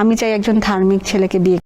আমি চাই একজন ধার্মিক ছেলেকে বিয়ে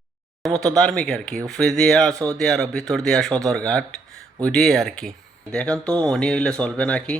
মতো ধার্মিক আর কি। উপরে দিয়া সৌদি আরব ভিতর দিয়া সদরঘাট ওইটাই আর কি। দেখেন তো উনি হইলে চলবে নাকি?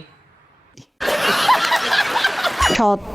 সৎ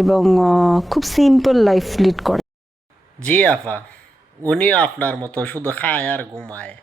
এবং খুব সিম্পল লাইফ লিড করে। জি আফা উনি আপনার মতো শুধু খায় আর ঘুমায়।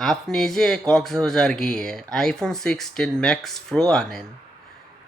আপনি যে কক্সবাজার গিয়ে আইফোন সিক্সটিন ম্যাক্স প্রো আনেন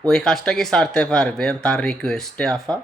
ওই কাজটা কি সারতে পারবেন তার রিকোয়েস্টে আফা?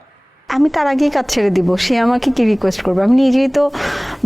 আমি তার আগেই কাজ ছেড়ে দিব। সে আমাকে কি রিকোয়েস্ট করবে? আমি নিজেই তো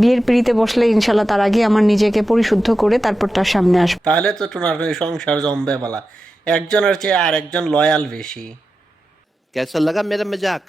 বিয়ের পিড়িতে বসলে ইনশাল্লাহ তার আগে আমার নিজেকে পরিশুদ্ধ করে তারপর তার সামনে আসবে। তাহলে তো তোমার সংসার জমবে বলা। একজনের চেয়ে আর একজন লয়াল বেশি। কেসা লাগা মেরা মজাক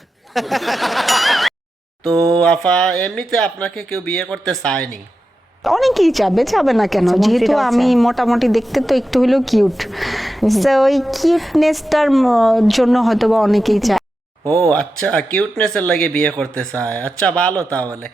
তো আফা এমনিতে আপনাকে কেউ বিয়ে করতে চায়নি। অনেকেই চাবে চাবে না কেন? যেহেতু আমি মোটামুটি দেখতে তো একটু হলেও কিউট ওই কিউটনেসটার জন্য হয়তো বা অনেকেই চায়। ও আচ্ছা কিউটনেসের লাগে বিয়ে করতে চায়। আচ্ছা ভালো তাহলে।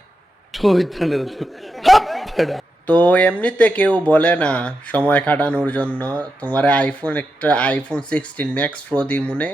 তো এমনিতে কেউ বলে না সময় কাটানোর জন্য তোমার আইফোন একটা আইফোন সিক্সটিন ম্যাক্স প্রো দি মনে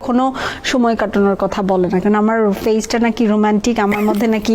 কোনো সময় কাটানোর কথা বলে না। কারণ আমার ফেসটা নাকি রোমান্টিক আমার মধ্যে নাকি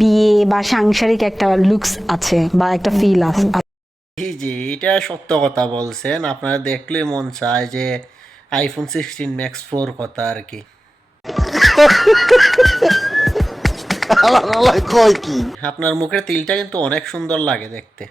বিয়ে বা সাংসারিক একটা লুকস আছে বা একটা ফিল আছে। জি জি এটা সত্য কথা বলছেন। আপনারা দেখলেই মন চায় যে আইফোন সিক্সটিন ম্যাক্স ফোর কথা আর কি। আপনার মুখের তিলটা কিন্তু অনেক সুন্দর লাগে দেখতে।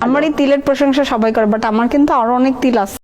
আমার এই তিলের প্রশংসা সবাই করে বাট আমার কিন্তু আরও অনেক তিল আছে।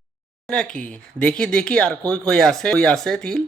নাকি দেখি দেখি আর কই কই আছে কই আছে তিল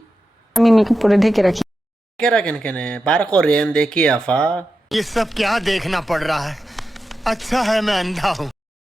আমি মেকআপ করে ঢেকে রাখি কে রাখেন কেন বার করেন দেখি আফা ये सब क्या देखना पड़ रहा है अच्छा है मैं अंधा हूँ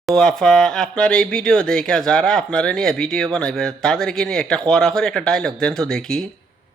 তো আফা আপনার এই ভিডিও দেখা যারা আপনারা নিয়ে ভিডিও বানাইবে তাদেরকে নিয়ে একটা করা করে একটা ডায়লগ দেন তো দেখি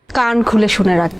কান খুলে শুনে রাখ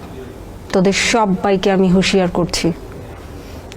তোদের সবাইকে আমি হুঁশিয়ার করছি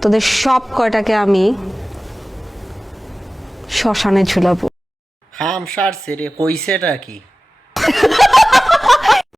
তোদের সব কয়টাকে আমি শ্মশানে ঝুলাবো হাম সার সেরে কইছেটা কি?